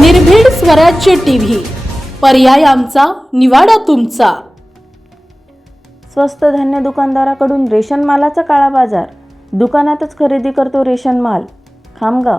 निर्भीड स्वराज्य टीव्ही. पर्याय आमचा निवाडा तुमचा. स्वस्त धान्य दुकानदाराकडून रेशन मालाचा काळा बाजार. दुकानातच खरेदी करतो रेशन माल. खामगाव.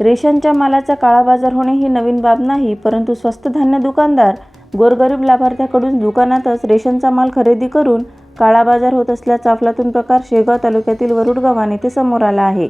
रेशनच्या मालाचा काळा बाजार होणे ही नवीन बाब नाही परंतु स्वस्त धान्य दुकानदार गोरगरीब लाभार्थ्याकडून दुकानातच रेशनचा माल खरेदी करून काळा बाजार होत असल्याचा अफलातून प्रकार शेगाव तालुक्यातील वरुड गावाने ते समोर आला आहे.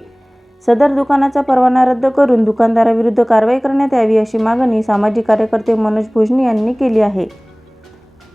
सदर दुकानाचा परवाना रद्द करून दुकानदाराविरुद्ध कारवाई करण्यात यावी अशी मागणी सामाजिक कार्यकर्ते मनोज भोजनी यांनी केली आहे.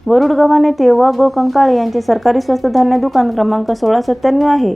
वरुड गव्हाण येथे व गो कंकाळे यांचे सरकारी स्वस्त धान्य दुकान क्रमांक सोळा सत्त्याण्णव आहे.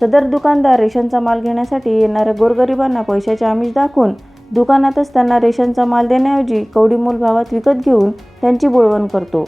सदर दुकानदार रेशनचा माल घेण्यासाठी येणाऱ्या गोरगरिबांना पैशाचे आमिष दाखवून दुकानातच त्यांना रेशनचा माल देण्याऐवजी कवडीमोल भावात विकत घेऊन त्यांची बोळवण करतो.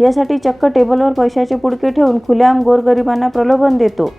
यासाठी चक्क टेबलवर पैशाचे पुडके ठेवून खुलेआम गोरगरिबांना प्रलोभन देतो.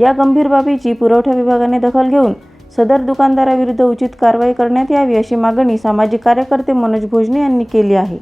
या गंभीर बाबीची पुरवठा विभागाने दखल घेऊन सदर दुकानदाराविरुद्ध उचित कारवाई करण्यात यावी अशी मागणी सामाजिक कार्यकर्ते मनोज भोजने यांनी केली आहे.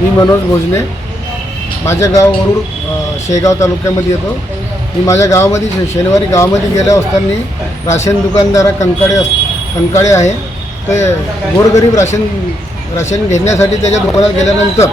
मी मनोज भोजने. माझ्या गाव वरुड शेगाव तालुक्यामध्ये येतो. मी माझ्या गावामध्ये शनिवारी गावामध्ये गेल्या असताना राशन दुकानदारा कंकाळे अस कंकाळे आहे. ते गोरगरीब राशन राशन घेण्यासाठी त्याच्या दुकानात गेल्यानंतर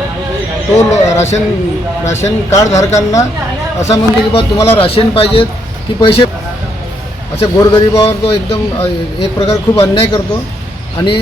तो लो राशन राशन कार्डधारकांना असं म्हणतो की बा तुम्हाला राशन पाहिजे की पैसे अशा गोरगरिबावर तो एकदम एक प्रकार खूप अन्याय करतो आणि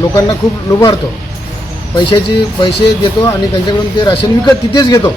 लोकांना खूप लुबाडतो. पैशाची पैसे देतो आणि त्यांच्याकडून ते राशन विकत तिथेच घेतो.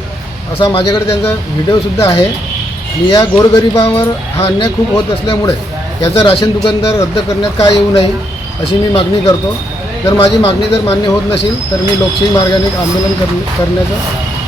असा माझ्याकडे त्यांचा व्हिडिओसुद्धा आहे. आणि या गोरगरिबावर हा अन्याय खूप होत असल्यामुळे याचं राशन दुकानदार रद्द करण्यात काय येऊ नये अशी मी मागणी करतो. जर माझी मागणी जर मान्य होत नसेल तर मी लोकशाही मार्गाने आंदोलन करणे करण्याचा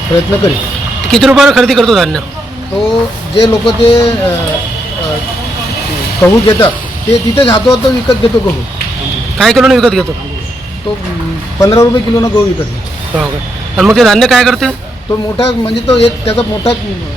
प्रयत्न करीन. किती रुपयाला खरेदी करतो धान्य? तो जे लोक ते गहू घेतात ते तिथेच हातोहात तो विकत घेतो गहू. काय किलोने विकत घेतो? तो पंधरा रुपये किलोनं गहू विकत घेतो. आणि मग ते धान्य काय करते? तो मोठा म्हणजे तो एक त्याचा मोठा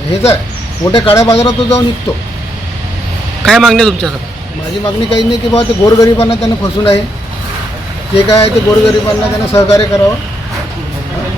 हेच आहे. मोठ्या काळ्या बाजारात तो जाऊन विकतो. काय मागणी आहे तुमच्याकडे? माझी मागणी काही नाही की बाबा ते गोरगरिबांना त्यांना फसू नये जे काय आहे ते गोरगरिबांना त्यांना सहकार्य करावं.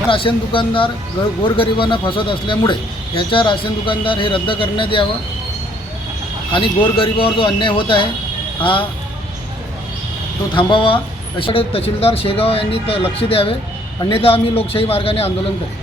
राशन दुकानदार ग गोरगरिबांना फसवत असल्यामुळे याच्या राशन दुकानदार हे रद्द करण्यात यावं. आणि गोरगरिबावर जो अन्याय होत आहे हा तो थांबावा. अशाकडे तहसीलदार शेगाव यांनी त लक्ष द्यावे. अन्यथा आम्ही लोकशाही मार्गाने आंदोलन करू.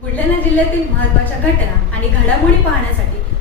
बुलढाणा जिल्ह्यातील महत्त्वाच्या घटना आणि घडामोडी पाहण्यासाठी